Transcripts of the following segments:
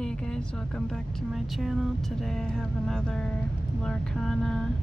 Hey guys, welcome back to my channel. Today I have another Lorcana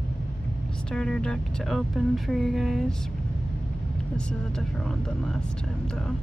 starter deck to open for you guys. This is a different one than last time though.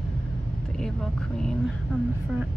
The Evil Queen on the front.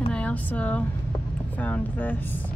And I also found this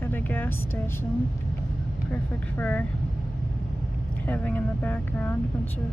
at a gas station. Perfect for having in the background. A bunch of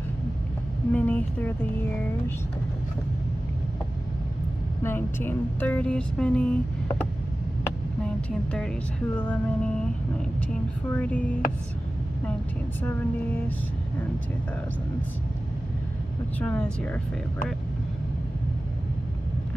Minnie through the years. 1930s Minnie, 1930s hula Minnie, 1940s, 1970s, and 2000s. Which one is your favorite?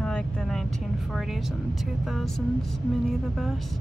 I like the 1940s and 2000s Minnie the best.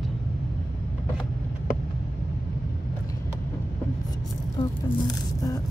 Let's open this up.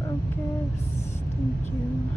Focus. Thank you.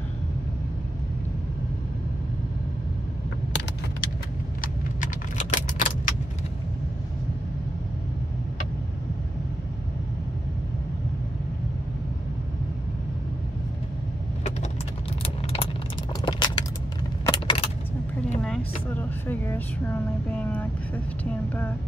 These are pretty nice little figures for only being like 15 bucks.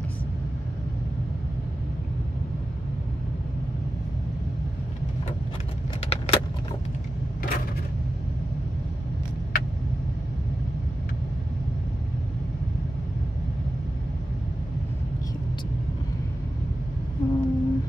Um,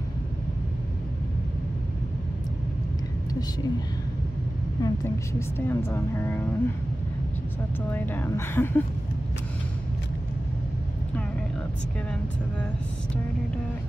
does she? I don't think she stands on her own. She's have to lay down. Let's get into the starter deck.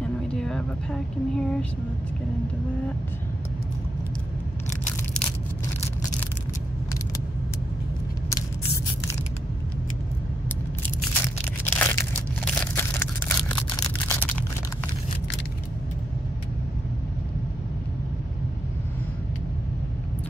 And we pack in here, so let's get into that.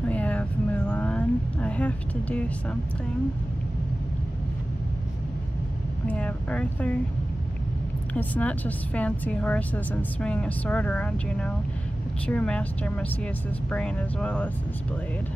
We have Mulan. I have to do something. We have Arthur. It's not just fancy horses and swinging a sword around, you know. A true master must use his brain as well as his blade.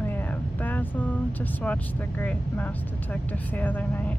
We have Basil. Just watched The Great Mouse Detective the other night.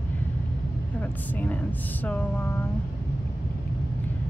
Haven't seen it in so long.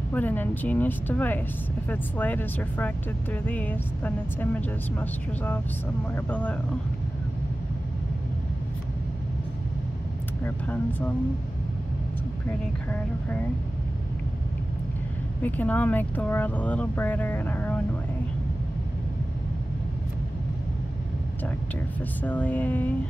What an ingenious device. If its light is refracted through these, then its images must resolve somewhere below. Rapunzel. It's a pretty card of her. We can all make the world a little brighter in our own way. Dr. Facilier.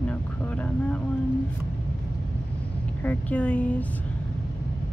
No quote on that one. Hercules.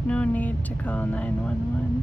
No need to call 911.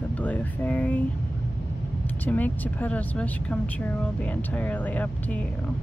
The Blue Fairy. To make Geppetto's wish come true will be entirely up to you.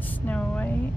Snow White.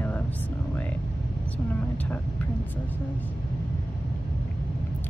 I love Snow White. It's one of my top princesses.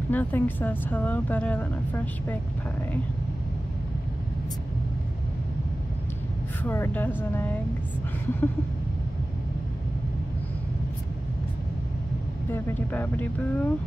Nothing says hello better than a fresh baked pie. Four dozen eggs. Bibbidi Bobbidi Boo.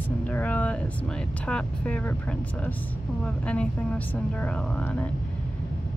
Cinderella is my top favorite princess. I love anything with Cinderella on it.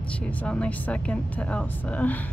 She's only second to Elsa.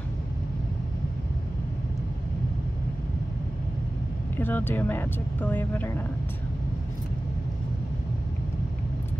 It'll do magic, believe it or not.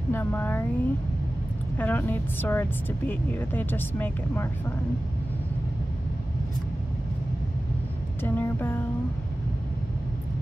Namaari. I don't need swords to beat you, they just make it more fun. Dinner bell.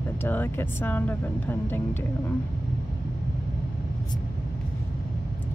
The delicate sound of impending doom.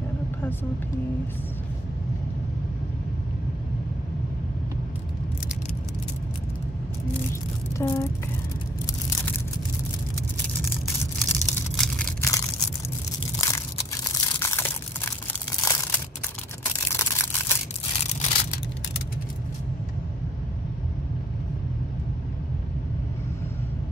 Got a puzzle piece. Here's the deck.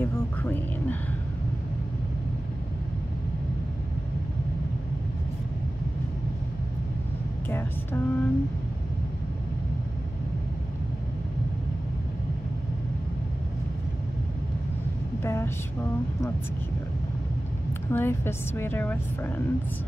Evil Queen. Gaston. Bashful. That's cute. Life is sweeter with friends.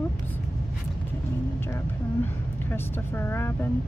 Oops. Didn't mean to drop him. Christopher Robin.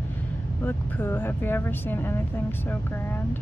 Look, Pooh, have you ever seen anything so grand?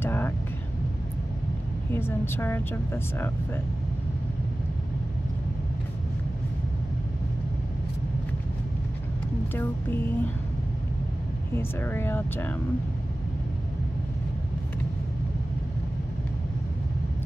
Doc, he's in charge of this outfit. Dopey, he's a real gem.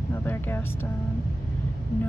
Another Gaston. No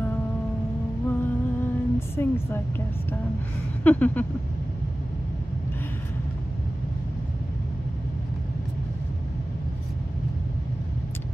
one sings like Gaston.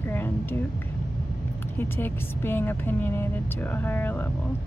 Grand Duke. He takes being opinionated to a higher level.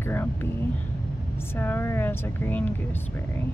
Grumpy. Sour as a green gooseberry.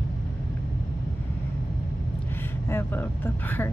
I love the part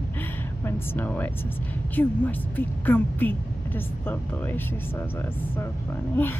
when Snow White says, You must be grumpy. I just love the way she says it. It's so funny.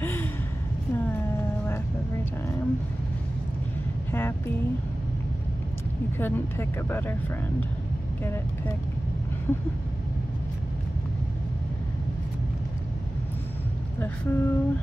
I uh, laugh every time. Happy. You couldn't pick a better friend. Get it? Pick. LeFou.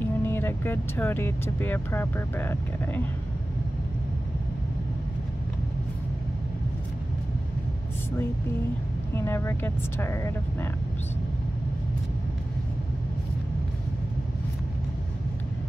You need a good toady to be a proper bad guy. Sleepy. He never gets tired of naps.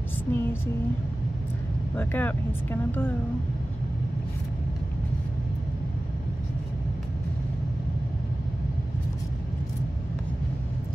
Sneezy. Look out, he's gonna blow.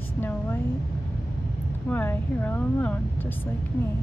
Snow White? Why, you're all alone, just like me.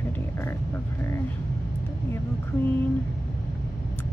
Pretty art of her. The Evil Queen.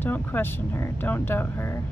Don't question her, don't doubt her,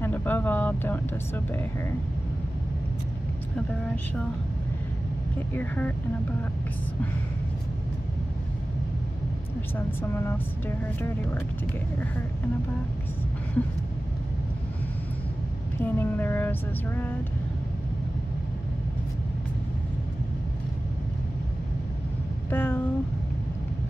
and above all, don't disobey her. Otherwise she'll get your heart in a box. or send someone else to do her dirty work to get your heart in a box. painting the roses red. Belle.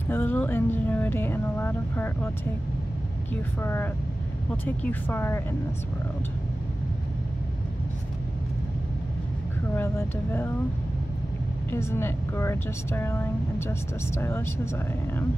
A little ingenuity and a lot of heart will take you for will take you far in this world. Cruella De Vil. Isn't it gorgeous, darling, and just as stylish as I am?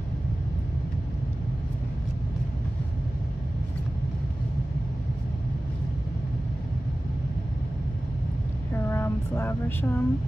Hiram Flaversham.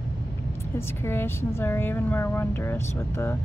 His creations are even more wondrous with the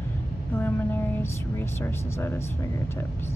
Illumineers' resources at his fingertips.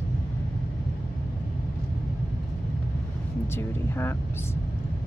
Judy Hopps.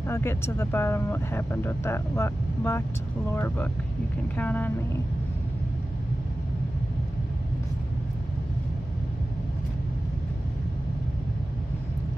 I'll get to the bottom what happened with that lo locked lore book. You can count on me.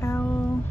Owl,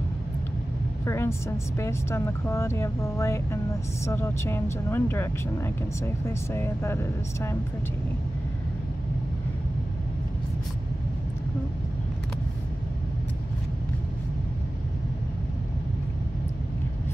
for instance, based on the quality of the light and the subtle change in wind direction, I can safely say that it is time for tea.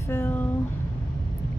Phil,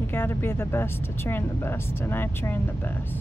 you gotta be the best to train the best, and I train the best.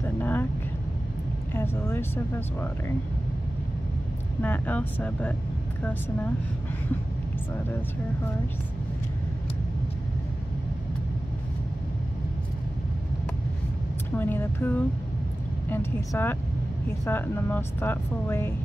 The Nokk, as elusive as water not Elsa, but close enough. so it is her horse. Winnie the Pooh, and he thought, he thought in the most thoughtful way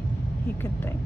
he could think.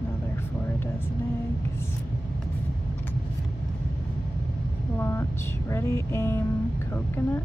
Another four dozen eggs. Launch, ready, aim, coconut.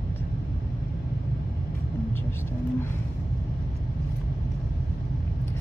Interesting.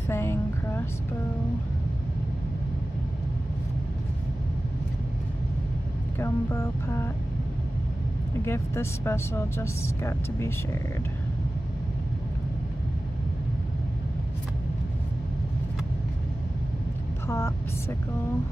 Fang crossbow. Gumbo pot. A gift this special just got to be shared. Popsicle.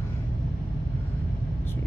Cute.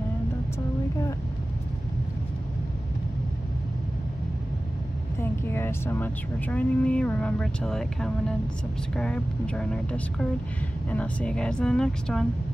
And that's all we got. Thank you guys so much for joining me. Remember to like, comment, and subscribe and join our Discord. And I'll see you guys in the next one.